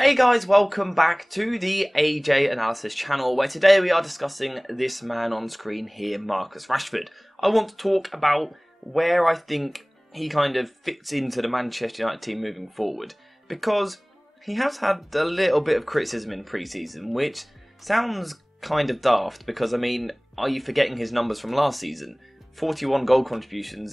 Hey guys, welcome back to the AJ Analysis channel, where today we are discussing this man on screen here, Marcus Rashford. I want to talk about where I think he kind of fits into the Manchester United team moving forward, because he has had a little bit of criticism in pre-season, which sounds kind of daft, because I mean, are you forgetting his numbers from last season? 41 goal contributions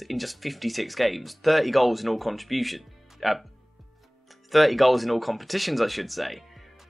in just 56 games, 30 goals in all contribution. Uh, 30 goals in all competitions, I should say.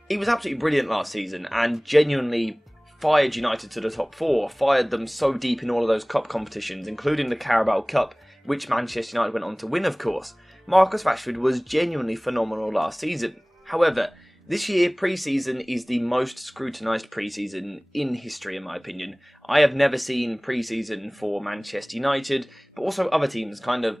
He was absolutely brilliant last season and genuinely fired United to the top four, fired them so deep in all of those cup competitions, including the Carabao Cup, which Manchester United went on to win, of course. Marcus Rashford was genuinely phenomenal last season. However, this year, pre-season is the most scrutinised pre-season in history, in my opinion. I have never seen pre-season for Manchester United, but also other teams kind of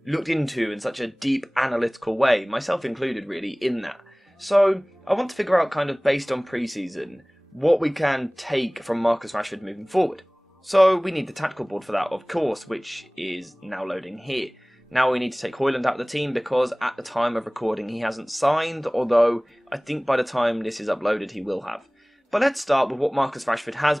looked into in such a deep analytical way, myself included, really, in that. So I want to figure out, kind of based on pre-season, what we can take from Marcus Rashford moving forward. So we need the tactical board for that, of course, which is now loading here. Now we need to take Højlund out of the team because at the time of recording he hasn't signed, although I think by the time this is uploaded he will have. But let's start with what Marcus Rashford has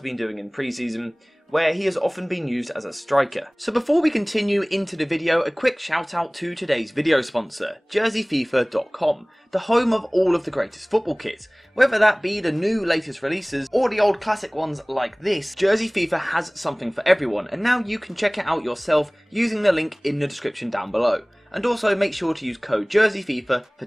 been doing in pre-season, where he has often been used as a striker. So before we continue into the video, a quick shout out to today's video sponsor, JerseyFIFA.com, the home of all of the greatest football kits. Whether that be the new latest releases or the old classic ones like this, Jersey FIFA has something for everyone and now you can check it out yourself using the link in the description down below and also make sure to use code JerseyFIFA for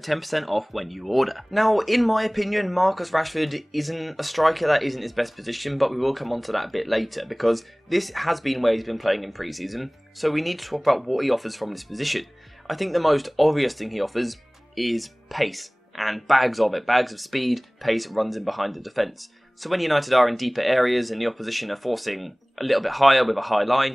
10% off when you order. Now, in my opinion, Marcus Rashford isn't a striker that isn't his best position, but we will come on to that a bit later because this has been where he's been playing in pre-season, so we need to talk about what he offers from this position. I think the most obvious thing he offers is pace, and bags of it, bags of speed, pace runs in behind the defence. So when United are in deeper areas and the opposition are forcing a little bit higher with a high line,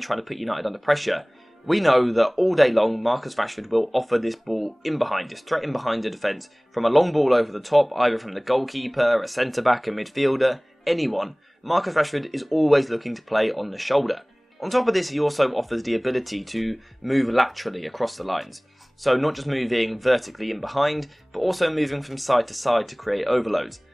trying to put United under pressure, we know that all day long Marcus Rashford will offer this ball in behind, this threat in behind the defence, from a long ball over the top, either from the goalkeeper, a centre back, a midfielder, anyone. Marcus Rashford is always looking to play on the shoulder. On top of this, he also offers the ability to move laterally across the lines. So not just moving vertically in behind, but also moving from side to side to create overloads.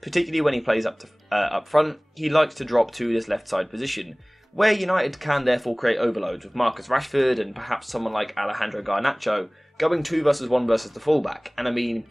Particularly when he plays up to uh, up front, he likes to drop to this left side position, where United can therefore create overloads with Marcus Rashford and perhaps someone like Alejandro Garnacho going two versus one versus the fullback. And I mean,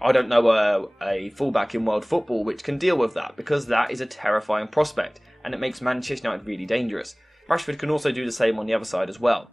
I don't know a, a fullback in world football which can deal with that because that is a terrifying prospect and it makes Manchester United really dangerous. Rashford can also do the same on the other side as well.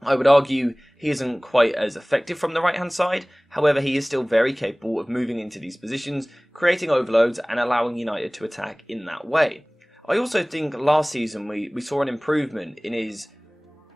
I would argue he isn't quite as effective from the right hand side, however, he is still very capable of moving into these positions, creating overloads, and allowing United to attack in that way. I also think last season we, we saw an improvement in his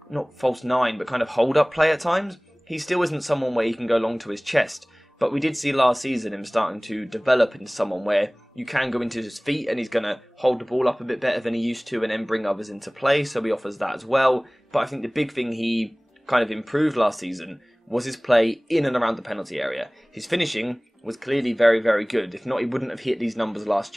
not false nine, but kind of hold up play at times. He still isn't someone where he can go long to his chest, but we did see last season him starting to develop into someone where you can go into his feet and he's going to hold the ball up a bit better than he used to and then bring others into play, so he offers that as well. But I think the big thing he kind of improved last season was his play in and around the penalty area. His finishing was clearly very, very good. If not, he wouldn't have hit these numbers last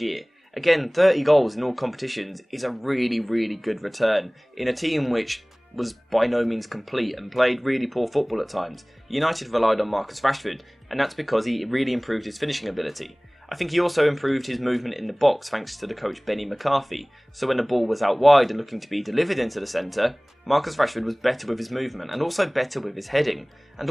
year. Again, 30 goals in all competitions is a really, really good return in a team which was by no means complete and played really poor football at times. United relied on Marcus Rashford, and that's because he really improved his finishing ability. I think he also improved his movement in the box thanks to the coach Benny McCarthy. So when the ball was out wide and looking to be delivered into the centre, Marcus Rashford was better with his movement and also better with his heading. And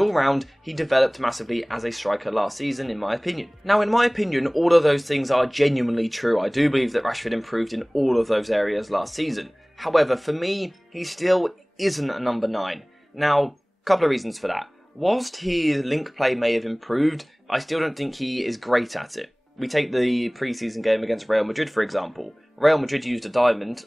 all round, he developed massively as a striker last season, in my opinion. Now, in my opinion, all of those things are genuinely true. I do believe that Rashford improved in all of those areas last season. However, for me, he still isn't a number 9. Now, a couple of reasons for that. Whilst his link play may have improved, I still don't think he is great at it. We take the preseason game against Real Madrid, for example. Real Madrid used a diamond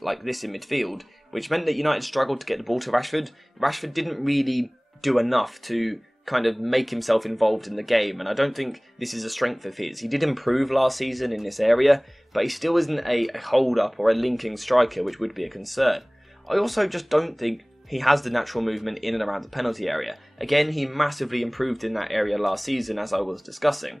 like this in midfield, which meant that United struggled to get the ball to Rashford. Rashford didn't really do enough to kind of make himself involved in the game, and I don't think this is a strength of his. He did improve last season in this area, but he still isn't a, a hold up or a linking striker, which would be a concern. I also just don't think he has the natural movement in and around the penalty area. Again, he massively improved in that area last season, as I was discussing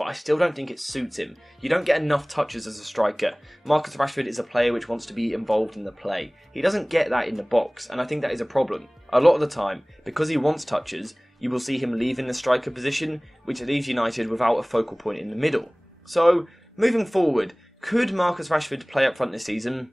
but I still don't think it suits him. You don't get enough touches as a striker. Marcus Rashford is a player which wants to be involved in the play. He doesn't get that in the box, and I think that is a problem. A lot of the time, because he wants touches, you will see him leaving the striker position, which leaves United without a focal point in the middle. So, moving forward, could Marcus Rashford play up front this season?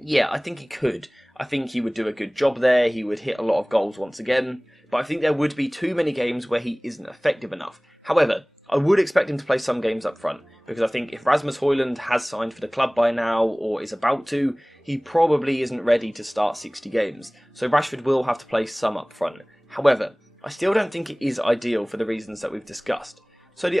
Yeah, I think he could. I think he would do a good job there. He would hit a lot of goals once again. But I think there would be too many games where he isn't effective enough. However, I would expect him to play some games up front because I think if Rasmus Højlund has signed for the club by now or is about to, he probably isn't ready to start 60 games. So Rashford will have to play some up front. However, I still don't think it is ideal for the reasons that we've discussed. So the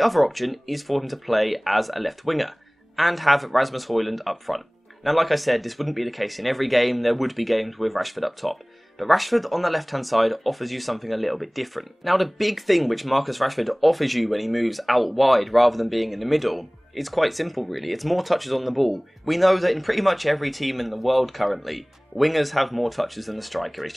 other option is for him to play as a left winger and have Rasmus Højlund up front. Now, like I said, this wouldn't be the case in every game. There would be games with Rashford up top. But Rashford on the left hand side offers you something a little bit different. Now, the big thing which Marcus Rashford offers you when he moves out wide rather than being in the middle is quite simple, really. It's more touches on the ball. We know that in pretty much every team in the world currently, wingers have more touches than the striker. It's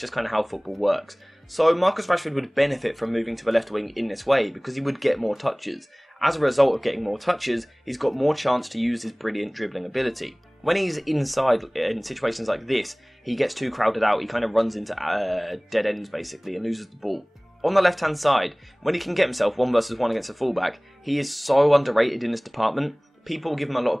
just kind of how football works. So Marcus Rashford would benefit from moving to the left wing in this way because he would get more touches. As a result of getting more touches, he's got more chance to use his brilliant dribbling ability. When he's inside in situations like this, he gets too crowded out. He kind of runs into uh, dead ends basically and loses the ball. On the left hand side, when he can get himself one versus one against a fullback, he is so underrated in this department. People give him a lot of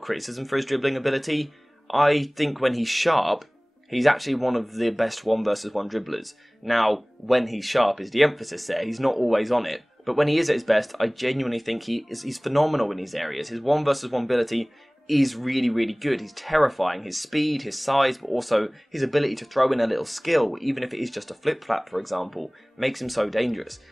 criticism for his dribbling ability. I think when he's sharp, he's actually one of the best one versus one dribblers. Now, when he's sharp is the emphasis there. He's not always on it. But when he is at his best, I genuinely think he is he's phenomenal in these areas. His one versus one ability is really, really good. He's terrifying. His speed, his size, but also his ability to throw in a little skill, even if it is just a flip flap, for example, makes him so dangerous.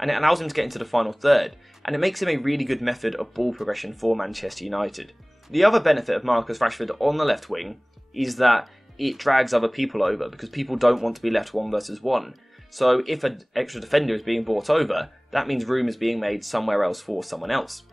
And it allows him to get into the final third, and it makes him a really good method of ball progression for Manchester United. The other benefit of Marcus Rashford on the left wing is that it drags other people over because people don't want to be left one versus one. So if an extra defender is being brought over, that means room is being made somewhere else for someone else.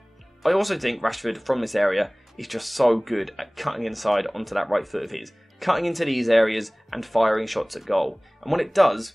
I also think Rashford from this area is just so good at cutting inside onto that right foot of his, cutting into these areas and firing shots at goal. And what it does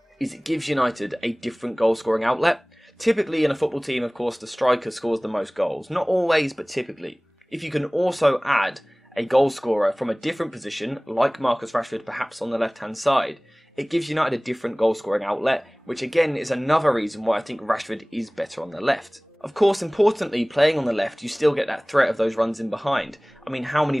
is it gives United a different goal scoring outlet. Typically, in a football team, of course, the striker scores the most goals. Not always, but typically. If you can also add a goal scorer from a different position, like Marcus Rashford perhaps on the left hand side, it gives United a different goal scoring outlet, which again is another reason why I think Rashford is better on the left. Of course, importantly, playing on the left, you still get that threat of those runs in behind. I mean, how many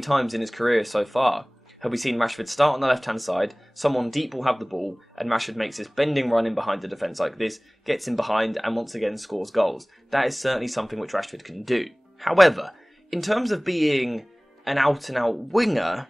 times in his career so far have we seen Rashford start on the left hand side, someone deep will have the ball, and Rashford makes this bending run in behind the defence like this, gets in behind, and once again scores goals? That is certainly something which Rashford can do. However, in terms of being an out and out winger,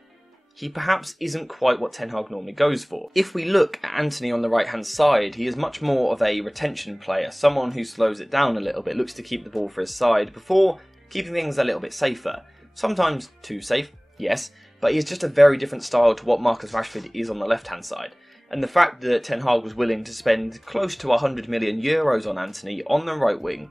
he perhaps isn't quite what Ten Hag normally goes for. If we look at Antony on the right hand side, he is much more of a retention player, someone who slows it down a little bit, looks to keep the ball for his side before keeping things a little bit safer. Sometimes too safe, yes, but he's just a very different style to what Marcus Rashford is on the left hand side. And the fact that Ten Hag was willing to spend close to 100 million euros on Antony on the right wing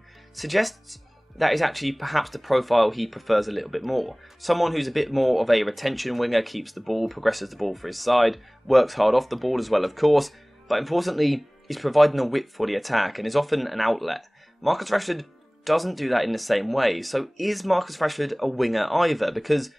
suggests that is actually perhaps the profile he prefers a little bit more. Someone who's a bit more of a retention winger, keeps the ball, progresses the ball for his side, works hard off the ball as well, of course, but importantly, is providing a whip for the attack and is often an outlet. Marcus Rashford doesn't do that in the same way, so is Marcus Rashford a winger either? Because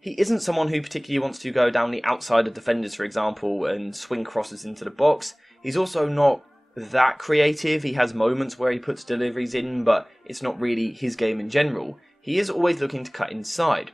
he isn't someone who particularly wants to go down the outside of defenders, for example, and swing crosses into the box. He's also not that creative. He has moments where he puts deliveries in, but it's not really his game in general. He is always looking to cut inside.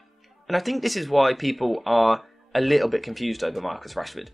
And I think this is why people are a little bit confused over Marcus Rashford.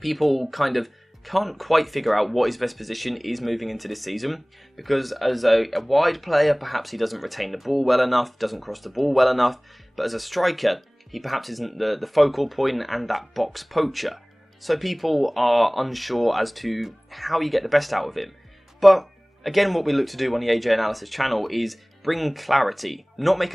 People kind of can't quite figure out what his best position is moving into this season because as a, a, wide player, perhaps he doesn't retain the ball well enough, doesn't cross the ball well enough, but as a striker, he perhaps isn't the, the focal point and that box poacher. So people are unsure as to how you get the best out of him. But again, what we look to do on the AJ Analysis channel is bring clarity. Not make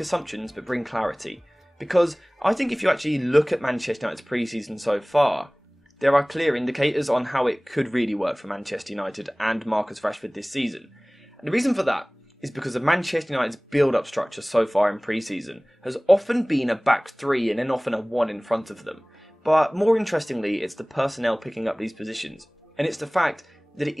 assumptions, but bring clarity. Because I think if you actually look at Manchester United's preseason so far, there are clear indicators on how it could really work for Manchester United and Marcus Rashford this season. And the reason for that is because of Manchester United's build up structure so far in pre-season has often been a back three and then often a one in front of them. But more interestingly, it's the personnel picking up these positions. And it's the fact that it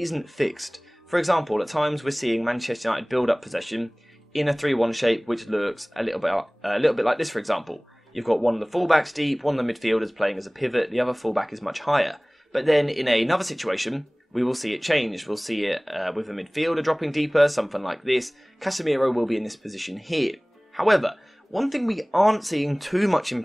isn't fixed. For example, at times we're seeing Manchester United build up possession in a 3-1 shape which looks a little bit uh, a little bit like this for example. You've got one of the fullbacks deep, one of the midfielders playing as a pivot, the other fullback is much higher. But then in another situation, we will see it change. We'll see it uh, with a midfielder dropping deeper, something like this. Casemiro will be in this position here. However, one thing we aren't seeing too much in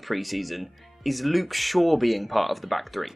pre-season is Luke Shaw being part of the back three.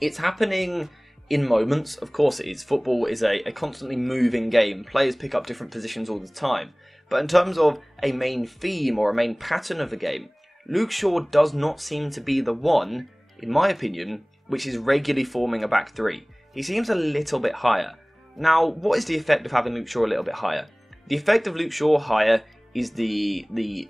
It's happening in moments, of course it is. Football is a, a constantly moving game. Players pick up different positions all the time. But in terms of a main theme or a main pattern of the game, Luke Shaw does not seem to be the one, in my opinion, which is regularly forming a back three. He seems a little bit higher. Now, what is the effect of having Luke Shaw a little bit higher? The effect of Luke Shaw higher is the the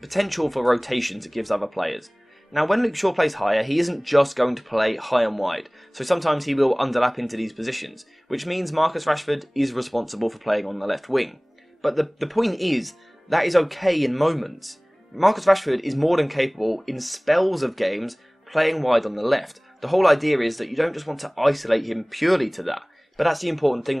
potential for rotations it gives other players. Now, when Luke Shaw plays higher, he isn't just going to play high and wide, so sometimes he will underlap into these positions, which means Marcus Rashford is responsible for playing on the left wing. But the, the point is, that is okay in moments. Marcus Rashford is more than capable in spells of games playing wide on the left. The whole idea is that you don't just want to isolate him purely to that. But that's the important thing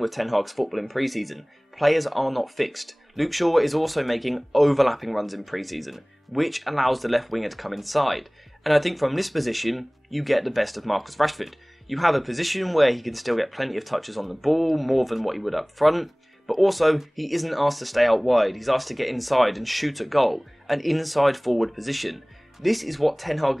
with Ten Hag's football in pre-season. Players are not fixed. Luke Shaw is also making overlapping runs in pre-season, which allows the left winger to come inside. And I think from this position, you get the best of Marcus Rashford. You have a position where he can still get plenty of touches on the ball, more than what he would up front, but also he isn't asked to stay out wide, he's asked to get inside and shoot at goal, an inside forward position. This is what Ten Hag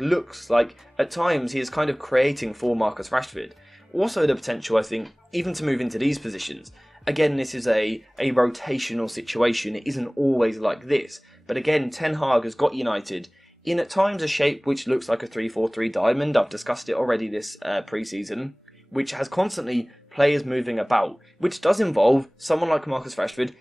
looks like. At times, he is kind of creating for Marcus Rashford. Also, the potential, I think, even to move into these positions. Again, this is a, a rotational situation. It isn't always like this. But again, Ten Hag has got United in at times a shape which looks like a 3-4-3 diamond. I've discussed it already this uh, preseason, which has constantly players moving about, which does involve someone like Marcus Rashford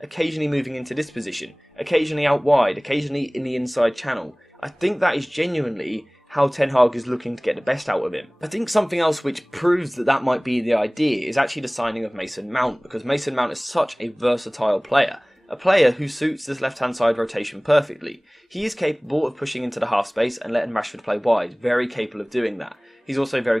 occasionally moving into this position, occasionally out wide, occasionally in the inside channel. I think that is genuinely how Ten Hag is looking to get the best out of him. I think something else which proves that that might be the idea is actually the signing of Mason Mount, because Mason Mount is such a versatile player a player who suits this left hand side rotation perfectly. He is capable of pushing into the half space and letting Rashford play wide, very capable of doing that. He's also very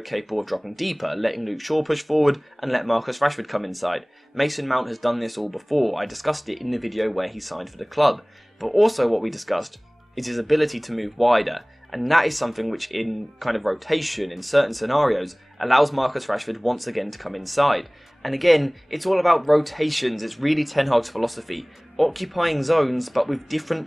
capable of dropping deeper, letting Luke Shaw push forward and let Marcus Rashford come inside. Mason Mount has done this all before, I discussed it in the video where he signed for the club. But also what we discussed is his ability to move wider, and that is something which in kind of rotation in certain scenarios allows Marcus Rashford once again to come inside. And again, it's all about rotations. It's really Ten Hag's philosophy. Occupying zones, but with different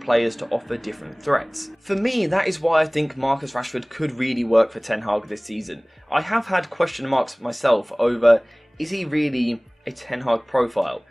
players to offer different threats. For me, that is why I think Marcus Rashford could really work for Ten Hag this season. I have had question marks myself over is he really a Ten Hag profile?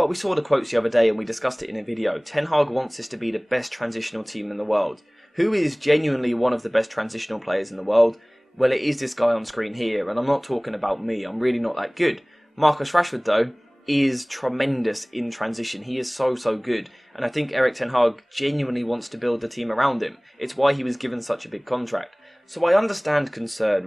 But we saw the quotes the other day and we discussed it in a video. Ten Hag wants this to be the best transitional team in the world. Who is genuinely one of the best transitional players in the world? Well, it is this guy on screen here, and I'm not talking about me. I'm really not that good. Marcus Rashford, though, is tremendous in transition. He is so, so good. And I think Erik Ten Hag genuinely wants to build the team around him. It's why he was given such a big contract. So I understand concern,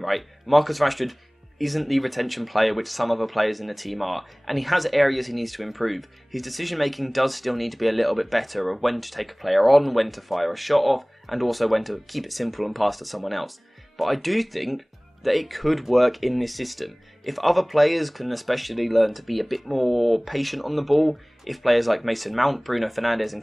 right? Marcus Rashford isn't the retention player which some other players in the team are, and he has areas he needs to improve. His decision making does still need to be a little bit better of when to take a player on, when to fire a shot off, and also when to keep it simple and pass to someone else. But I do think that it could work in this system. If other players can especially learn to be a bit more patient on the ball, if players like Mason Mount, Bruno Fernandes, and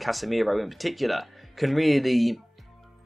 Casemiro in particular can really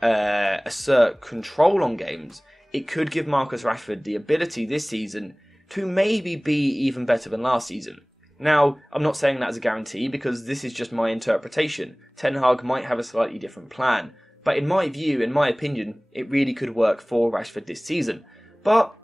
uh, assert control on games, it could give Marcus Rashford the ability this season to maybe be even better than last season. Now, I'm not saying that as a guarantee because this is just my interpretation. Ten Hag might have a slightly different plan, but in my view, in my opinion, it really could work for Rashford this season. But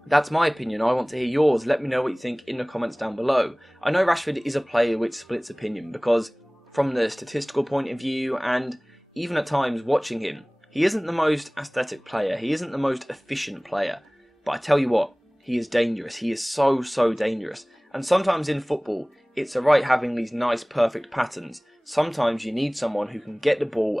that's my opinion. I want to hear yours. Let me know what you think in the comments down below. I know Rashford is a player which splits opinion because, from the statistical point of view, and even at times watching him, he isn't the most aesthetic player, he isn't the most efficient player, but I tell you what, he is dangerous. He is so, so dangerous. And sometimes in football, it's alright having these nice, perfect patterns. Sometimes you need someone who can get the ball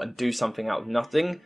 and do something out of nothing.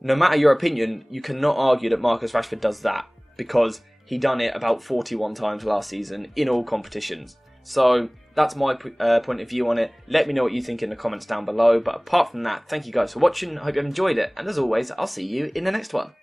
No matter your opinion, you cannot argue that Marcus Rashford does that because he done it about 41 times last season in all competitions. So that's my uh, point of view on it. Let me know what you think in the comments down below. But apart from that, thank you guys for watching. I hope you enjoyed it. And as always, I'll see you in the next one.